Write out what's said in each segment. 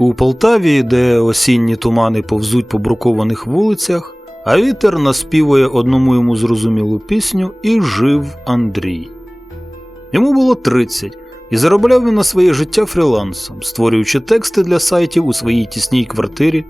У Полтаві, де осінні тумани повзуть по брукованих вулицях, а вітер наспівує одному йому зрозумілу пісню, і жив Андрій. Йому було 30, і заробляв він на своє життя фрілансом, створюючи тексти для сайтів у своїй тісній квартирі,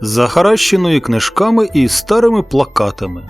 захаращеною книжками і старими плакатами.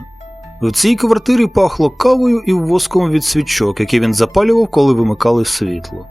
В цій квартирі пахло кавою і воском від свічок, які він запалював, коли вимикали світло.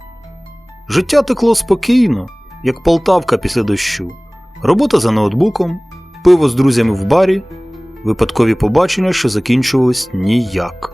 Життя текло спокійно, як Полтавка після дощу, робота за ноутбуком, пиво з друзями в барі, випадкові побачення, що закінчувались ніяк.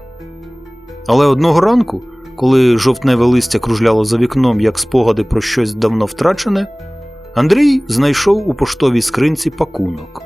Але одного ранку, коли жовтневе листя кружляло за вікном як спогади про щось давно втрачене, Андрій знайшов у поштовій скринці пакунок.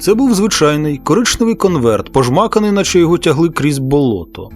Це був звичайний коричневий конверт, пожмаканий, наче його тягли крізь болото,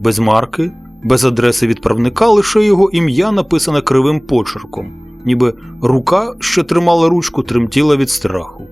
без марки, без адреси відправника, лише його ім'я написане кривим почерком, ніби рука, що тримала ручку, тремтіла від страху.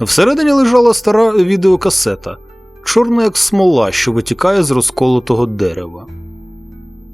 Всередині лежала стара відеокасета, чорна як смола, що витікає з розколотого дерева.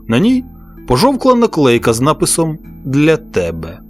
На ній пожовкла наклейка з написом Для тебе,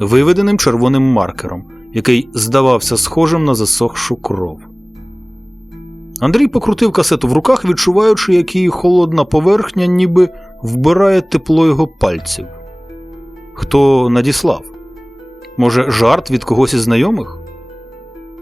виведеним червоним маркером, який здавався схожим на засохшу кров. Андрій покрутив касету в руках, відчуваючи, як її холодна поверхня ніби вбирає тепло його пальців. Хто надіслав? Може, жарт від когось із знайомих?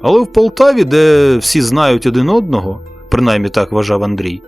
Але в Полтаві, де всі знають один одного, принаймні так вважав Андрій,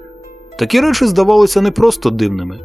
такі речі здавалися не просто дивними,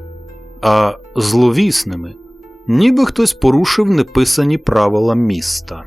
а зловісними, ніби хтось порушив неписані правила міста.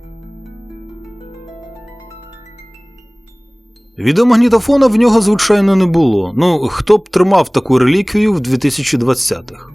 Відеомагнітофона в нього, звичайно, не було. Ну, хто б тримав таку реліквію в 2020-х.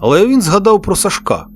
Але він згадав про Сашка,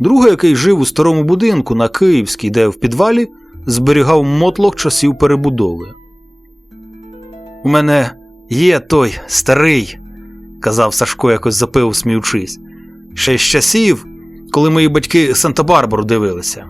друга, який жив у старому будинку на Київській, де в підвалі зберігав мотлох часів перебудови. У мене є той старий, казав Сашко, якось запив, сміючись, ще з часів, коли мої батьки Санта-Барбару дивилися.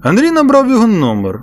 Андрій набрав його номер.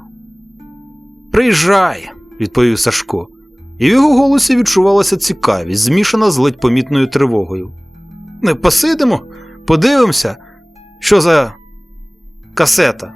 Приїжджай, відповів Сашко, і в його голосі відчувалася цікавість, змішана з ледь помітною тривогою. Не посидимо, подивимося, що за касета.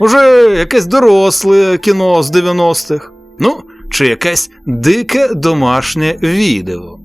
Може, якесь доросле кіно з 90-х, ну, чи якесь дике домашнє відео.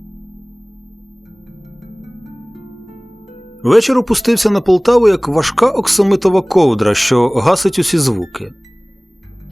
Вечір опустився на Полтаву як важка оксамитова ковдра, що гасить усі звуки.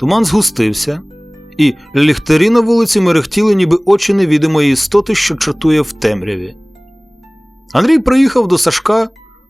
Туман згустився, і ліхтарі на вулиці мерехтіли, ніби очі невідомої істоти, що чатує в темряві. Андрій приїхав до Сашка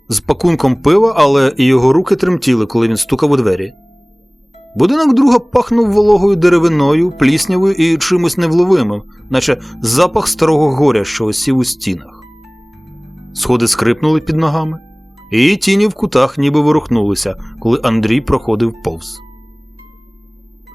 з пакунком пива, але його руки тремтіли, коли він стукав у двері. Будинок друга пахнув вологою деревиною, пліснявою і чимось невловимим, наче запах старого горя, що осів у стінах. Сходи скрипнули під ногами, і тіні в кутах ніби ворухнулися, коли Андрій проходив повз.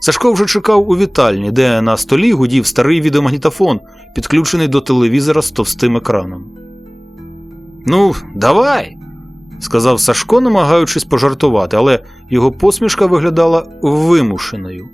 Сашко вже чекав у вітальні, де на столі гудів старий відеомагнітофон, підключений до телевізора з товстим екраном. Ну, давай, сказав Сашко, намагаючись пожартувати, але його посмішка виглядала вимушеною.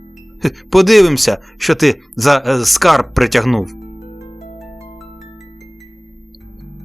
Подивимося, що ти за е, скарб притягнув.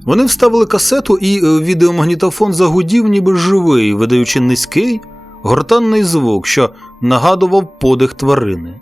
Вони вставили касету, і е, відеомагнітофон загудів, ніби живий, видаючи низький, гортанний звук, що нагадував подих тварини.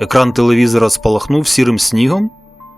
Екран телевізора спалахнув сірим снігом,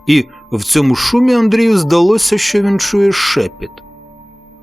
і в цьому шумі Андрію здалося, що він чує шепіт.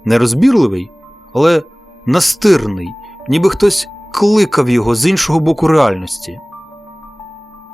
Нерозбірливий, але настирний, ніби хтось кликав його з іншого боку реальності.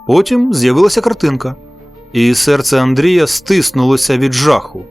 Потім з'явилася картинка, і серце Андрія стиснулося від жаху.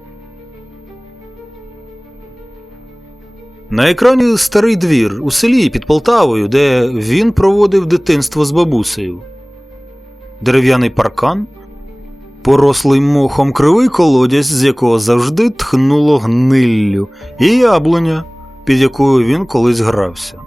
На екрані старий двір у селі під Полтавою, де він проводив дитинство з бабусею. Дерев'яний паркан, порослий мохом кривий колодязь, з якого завжди тхнуло гниллю, і яблуня, під якою він колись грався.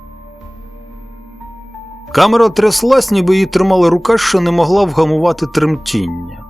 Камера тряслась, ніби її тримала рука, що не могла вгамувати тремтіння.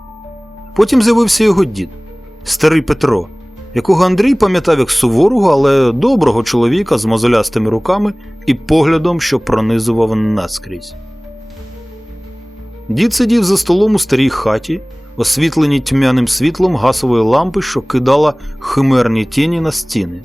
Потім з'явився його дід, старий Петро, якого Андрій пам'ятав як суворого, але доброго чоловіка з мозолястими руками і поглядом, що пронизував наскрізь. Дід сидів за столом у старій хаті, освітлені тьмяним світлом гасової лампи, що кидала химерні тіні на стіни.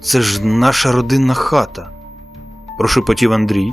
Це ж наша родинна хата, прошепотів Андрій,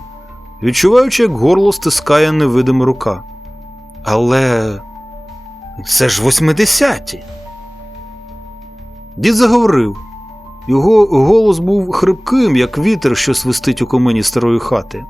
відчуваючи, як горло стискає невидима рука. Але це ж восьмидесяті. Дід заговорив. Його голос був хрипким, як вітер, що свистить у комині старої хати.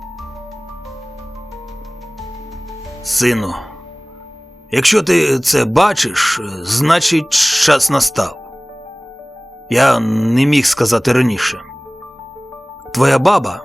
Сину, якщо ти це бачиш, значить час настав. Я не міг сказати раніше. Твоя баба,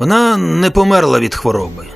вона не померла від хвороби.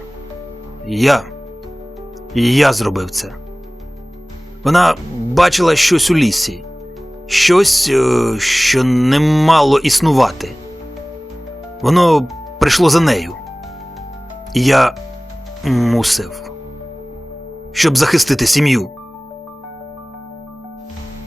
Я. Я зробив це. Вона бачила щось у лісі, щось, е, що не мало існувати. Воно прийшло за нею. І я мусив, щоб захистити сім'ю.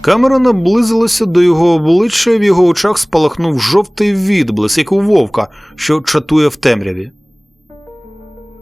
Камера наблизилася до його обличчя, і в його очах спалахнув жовтий відблиск, як у вовка, що чатує в темряві.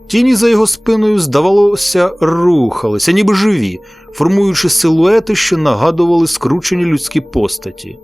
Тіні за його спиною, здавалося, рухалися, ніби живі, формуючи силуети, що нагадували скручені людські постаті.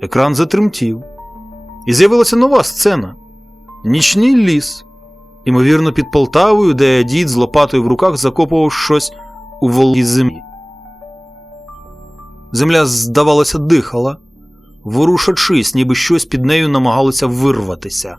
Екран затремтів. І з'явилася нова сцена нічний ліс. Ймовірно, під Полтавою, де дід з лопатою в руках закопував щось у вологій землі. Земля, здавалося, дихала, ворушачись, ніби щось під нею намагалося вирватися.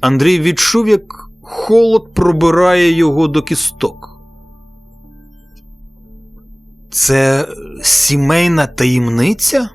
Андрій відчув, як холод пробирає його до кісток. Це сімейна таємниця?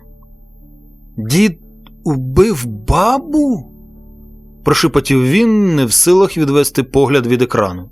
Дід убив бабу? прошепотів він, не в силах відвести погляд від екрану.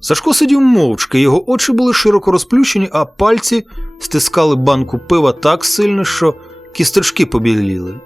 Сашко сидів мовчки, його очі були широко розплющені, а пальці стискали банку пива так сильно, що кісточки побіліли.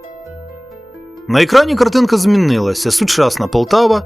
На екрані картинка змінилася сучасна Полтава,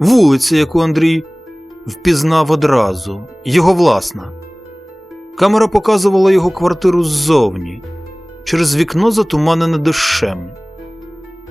вулиця, яку Андрій впізнав одразу, його власна. Камера показувала його квартиру ззовні, через вікно затуманене дощем.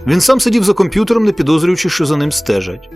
Він сам сидів за комп'ютером, не підозрюючи, що за ним стежать.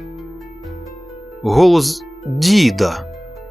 Голос діда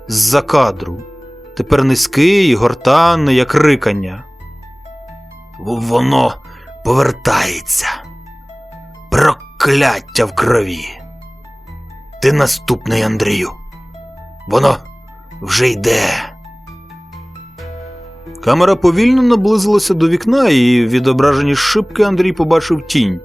з-за кадру, тепер низький гортанний, як рикання. Воно повертається. Прокляття в крові. Ти наступний, Андрію. Воно вже йде. Камера повільно наблизилася до вікна, і в відображенні шибки Андрій побачив тінь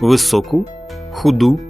високу, худу,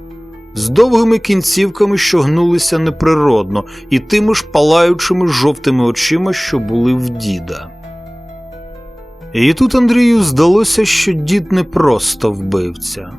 з довгими кінцівками, що гнулися неприродно, і тими ж палаючими жовтими очима, що були в діда. І тут Андрію здалося, що дід не просто вбивця.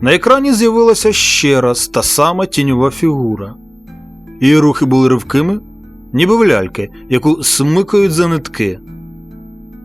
На екрані з'явилася ще раз та сама тіньова фігура. Її рухи були ривкими, ніби в ляльки, яку смикають за нитки.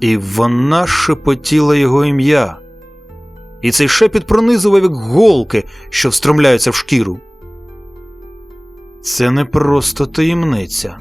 І вона шепотіла його ім'я. І цей шепіт пронизував як голки, що встромляються в шкіру. Це не просто таємниця.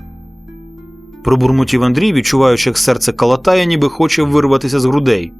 Пробурмотів Андрій, відчуваючи, як серце калатає, ніби хоче вирватися з грудей.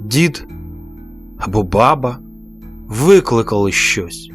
Дід або баба викликали щось,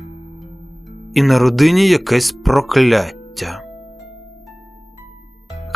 і на родині якесь прокляття.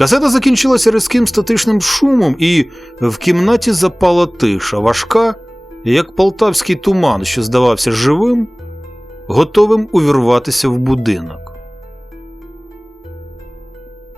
Касета закінчилася різким статичним шумом, і в кімнаті запала тиша, важка, як полтавський туман, що здавався живим, готовим увірватися в будинок.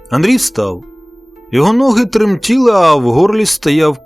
Андрій встав. Його ноги тремтіли, а в горлі стояв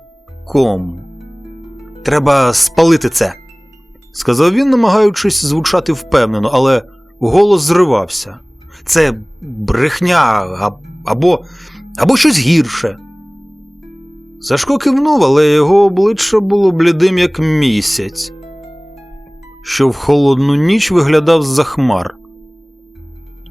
ком. Треба спалити це, сказав він, намагаючись звучати впевнено, але голос зривався. Це брехня або, або щось гірше. Сашко кивнув, але його обличчя було блідим, як місяць, що в холодну ніч виглядав з-за хмар,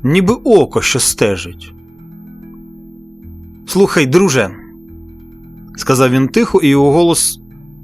ніби око, що стежить. Слухай, друже, сказав він тихо, і його голос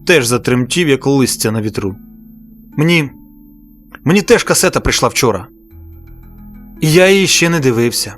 теж затремтів, як листя на вітру. Мені. Мені теж касета прийшла вчора. І я її ще не дивився.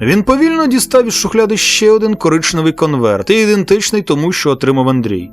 Він повільно дістав із шухляди ще один коричневий конверт, і ідентичний тому, що отримав Андрій.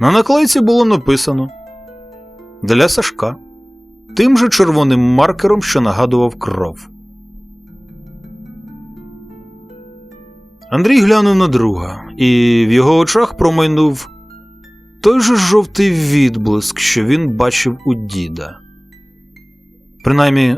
На наклейці було написано Для Сашка. тим же червоним маркером, що нагадував кров. Андрій глянув на друга, і в його очах промайнув той же жовтий відблиск, що він бачив у діда. Принаймні,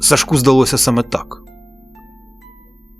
Сашку здалося саме так.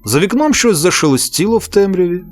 За вікном щось зашелестіло в темряві,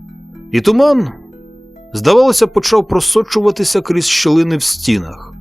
і туман, здавалося, почав просочуватися крізь щілини в стінах,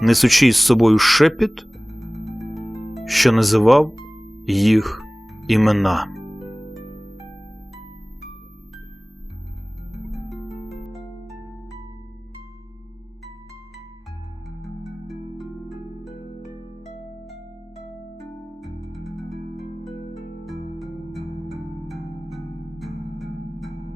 несучи із собою шепіт, що називав їх імена.